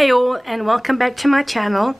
Hi all and welcome back to my channel.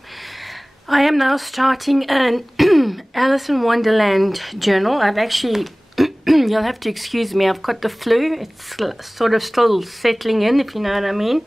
I am now starting an Alice in Wonderland journal. I've actually, you'll have to excuse me, I've got the flu. It's sort of still settling in if you know what I mean.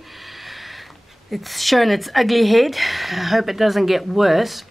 It's shown its ugly head. I hope it doesn't get worse.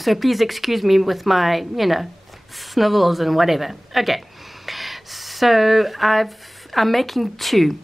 So please excuse me with my, you know, snivels and whatever. Okay, so I've, I'm making two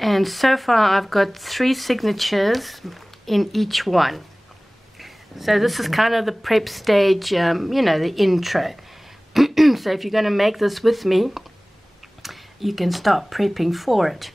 and so far I've got three signatures in each one. So this is kind of the prep stage um, you know the intro. So if you're going to make this with me you can start prepping for it.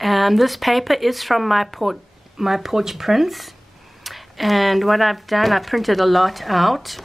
Um, this paper is from my port my porch prints. And what I've done I printed a lot out.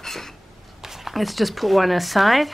Let's just put one aside.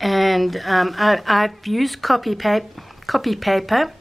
And um, I, I've used copy paper copy paper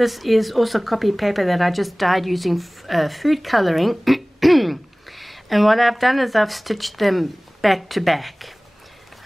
this is also copy paper that I just dyed using uh, food coloring. and what I've done is I've stitched them back to back.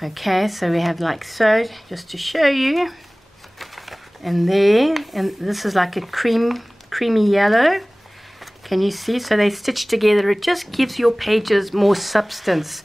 Okay, so we have like so, just to show you. And there, and this is like a cream, creamy yellow. Can you see? So they stitch together. It just gives your pages more substance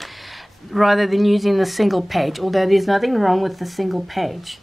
rather than using the single page, although there's nothing wrong with the single page.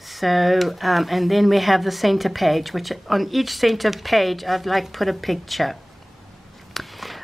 So, um, and then we have the center page, which on each center page I've like put a picture.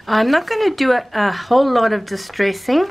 I'm not going to do a, a, whole lot of distressing.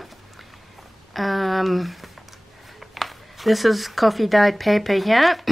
Um, this is coffee dyed paper here.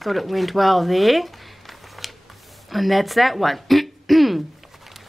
Thought it went well there. And that's that one. and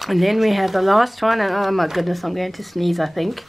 then we have the last one. And oh my goodness, I'm going to sneeze, I think.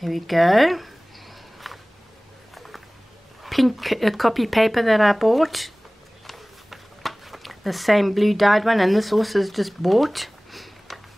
There we go pink uh, copy paper that I bought. The same blue dyed one and this also is just bought.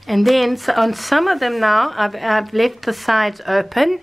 And then so on some of them now I've, I've left the sides open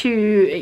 to,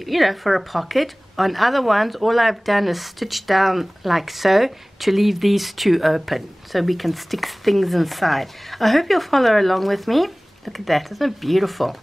you know, for a pocket. On other ones all I've done is stitch down like so to leave these two open so we can stick things inside. I hope you'll follow along with me. Look at that, isn't it beautiful?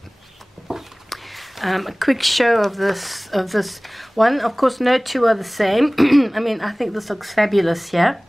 Um, a quick show of this of this one. Of course no two are the same. I mean I think this looks fabulous here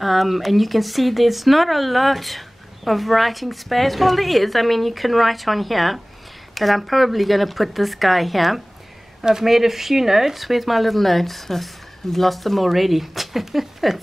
um, and you can see there's not a lot of writing space. Well there is. I mean you can write on here but I'm probably going to put this guy here. I've made a few notes. Where's my little notes? I've lost them already. It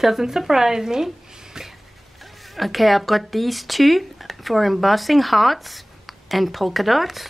doesn't surprise me. Okay I've got these two for embossing hearts and polka dots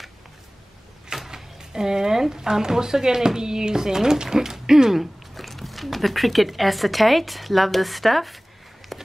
and I'm also going to be using the Cricut acetate. Love this stuff.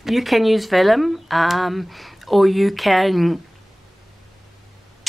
You can use vellum um, or you can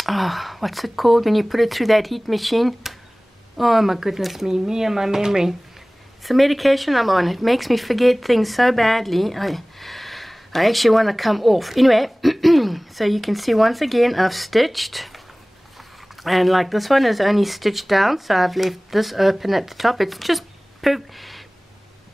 oh, what's it called when you put it through that heat machine? Oh my goodness me me and my memory. It's the medication I'm on. It makes me forget things so badly. I I actually want to come off. Anyway so you can see once again I've stitched and like this one is only stitched down so I've left this open at the top. It's just pu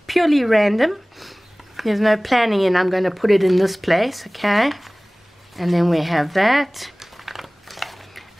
purely random. There's no planning and I'm going to put it in this place okay? And then we have that.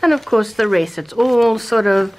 And of course the rest it's all sort of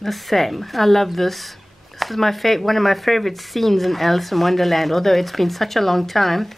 the same. I love this. This is my one of my favorite scenes in Alice in Wonderland although it's been such a long time.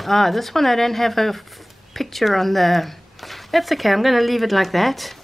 Ah this one I don't have a picture on the that's okay, I'm going to leave it like that.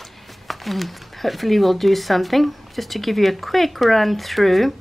And hopefully we'll do something. Just to give you a quick run through.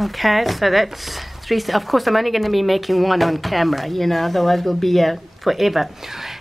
Okay, so that's three. Of course, I'm only going to be making one on camera, you know, otherwise we'll be here forever.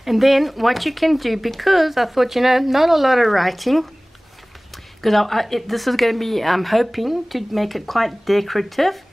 And then what you can do, because I thought, you know, not a lot of writing, because this is going to be, I'm hoping to make it quite decorative.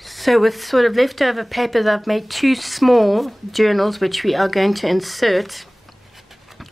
So with sort of leftover papers, I've made two small journals, which we are going to insert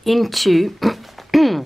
into uh,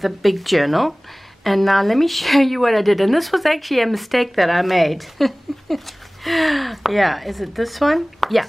the big journal. And now let me show you what I did. And this was actually a mistake that I made. yeah, is it this one? Yeah.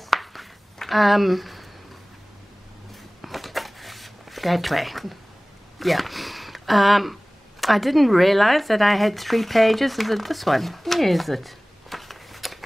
Um, that way. Yeah. Um, I didn't realize that I had three pages. Is it this one? Where is it?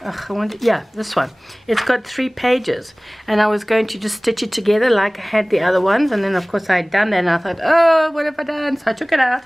Ugh, wonder, yeah, this one. It's got three pages. And I was going to just stitch it together like I had the other ones. And then, of course, I had done that. And I thought, oh, what have I done? So I took it out.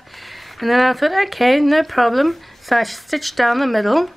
And then I thought, okay, no problem. So I stitched down the middle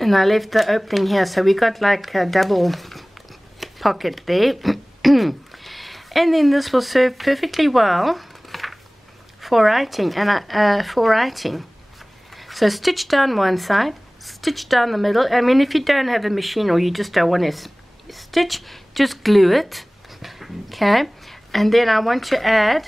and I left the opening here so we got like a double pocket there and then this will serve perfectly well for writing and I, uh, for writing so stitch down one side stitch down the middle. I mean if you don't have a machine or you just don't want to stitch just glue it okay? And then I want to add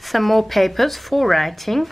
some more papers for writing.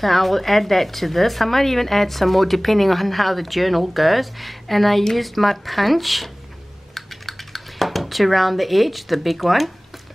So I will add that to this. I might even add some more depending on how the journal goes. And I used my punch to round the edge the big one.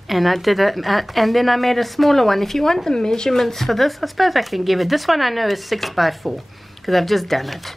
And I did it and then I made a smaller one. If you want the measurements for this I suppose I can give it. This one I know is 6 by 4 because I've just done it.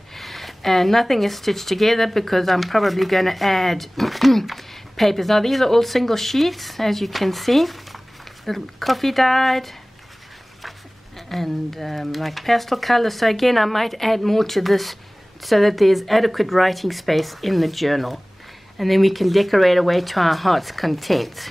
And nothing is stitched together because I'm probably going to add papers. Now these are all single sheets as you can see. Little coffee dyed and um, like pastel color. So again I might add more to this so that there's adequate writing space in the journal. And then we can decorate away to our heart's content.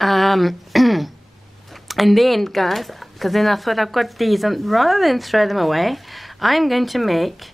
Um, and then guys because then I thought I've got these and rather than throw them away I'm going to make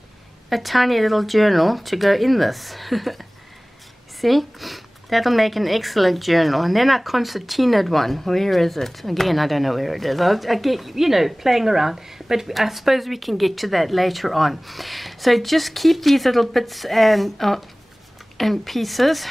a tiny little journal to go in this see That'll make an excellent journal. And then I concertinaed one. Where is it? Again, I don't know where it is. I'll, I get, you know, playing around. But I suppose we can get to that later on. So just keep these little bits and, uh, and pieces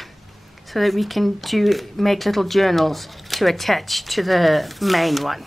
so that we can do make little journals to attach to the main one.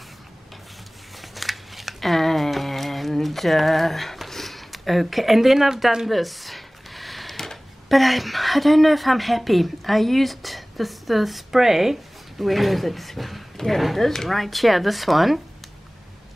And, uh, okay. And then I've done this but I, I don't know if I'm happy. I used this the spray. Where is it? Here it is, right here, this one.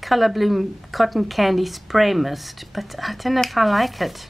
Color Bloom Cotton Candy Spray Mist. But I don't know if I like it.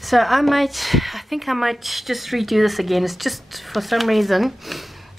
So I might, I think I might just redo this again. It's just, for some reason,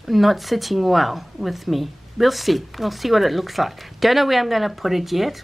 not sitting well with me. We'll see. We'll see what it looks like. Don't know where I'm going to put it yet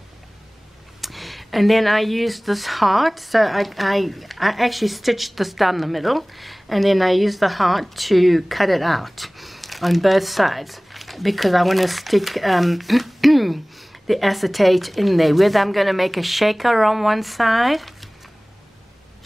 and then I used this heart so I, I, I actually stitched this down the middle and then I used the heart to cut it out on both sides because I want to stick um, the acetate in there. Whether I'm going to make a shaker on one side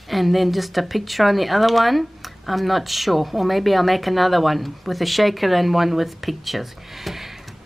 and then just a picture on the other one. I'm not sure or maybe I'll make another one with a shaker and one with pictures.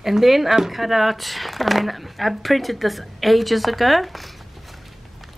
And then I've cut out I mean I printed this ages ago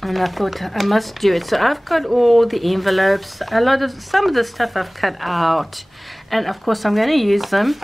and I thought I must do it. So I've got all the envelopes a lot of some of the stuff I've cut out. And of course I'm going to use them.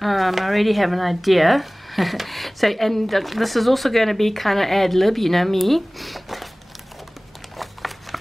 Um, I already have an idea. So and this is also going to be kind of ad lib you know me.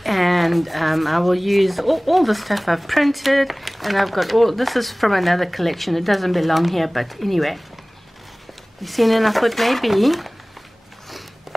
And um, I will use all, all, the stuff I've printed. And I've got all this is from another collection. It doesn't belong here but anyway. You seen and I thought maybe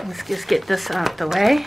let's just get this out the way.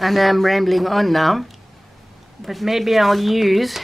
And I'm rambling on now. But maybe I'll use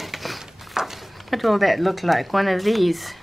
what will that look like? One of these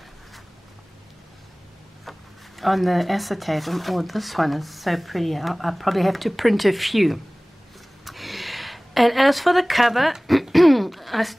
on the acetate. Oh this one is so pretty. I'll, I'll probably have to print a few. And as for the cover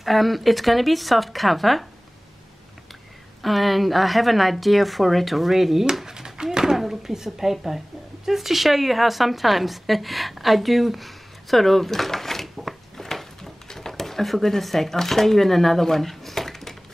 um, it's going to be soft cover. And I have an idea for it already. Here's my little piece of paper just to show you how sometimes I do sort of, oh, for goodness sake, I'll show you in another one.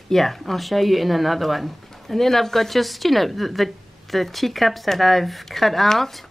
Yeah, I'll show you in another one. And then I've got just, you know, the, the, the teacups that I've cut out.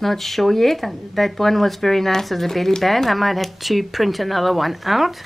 Not sure yet. That one was very nice as a belly band. I might have to print another one out.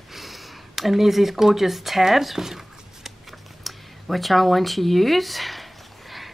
And there's these gorgeous tabs, which I want to use.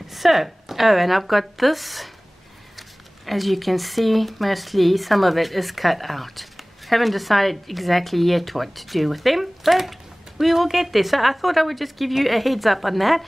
So, oh, and I've got this as you can see mostly some of it is cut out. Haven't decided exactly yet what to do with them but we will get there. So I thought I would just give you a heads up on that.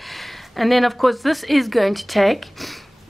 And then of course this is going to take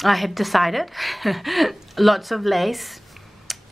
I have decided lots of lace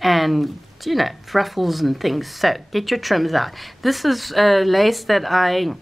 and you know ruffles and things. So get your trims out. This is a lace that I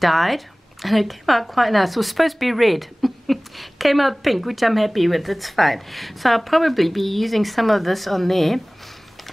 dyed and it came out quite nice it was supposed to be red came out pink which I'm happy with it's fine so I'll probably be using some of this on there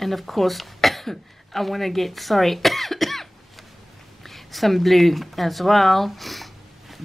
and of course I want to get sorry some blue as well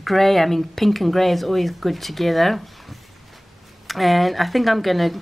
grey, I mean pink and grey is always good together. And I think I'm going to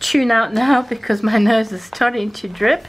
tune out now because my nose is starting to drip.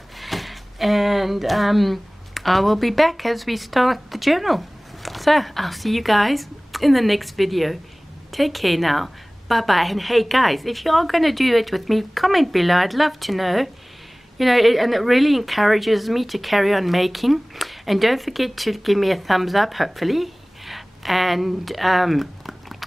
And um, I will be back as we start the journal. So I'll see you guys in the next video. Take care now. Bye bye. And hey guys, if you are going to do it with me, comment below. I'd love to know. You know, it, and it really encourages me to carry on making. And don't forget to give me a thumbs up, hopefully. And um,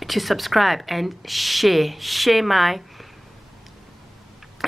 to subscribe and share. Share my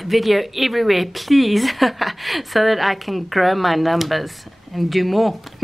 video everywhere, please, so that I can grow my numbers and do more.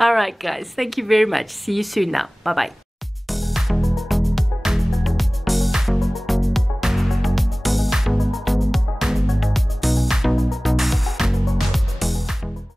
All right, guys. Thank you very much. See you soon now. Bye-bye.